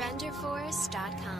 renderforce.com.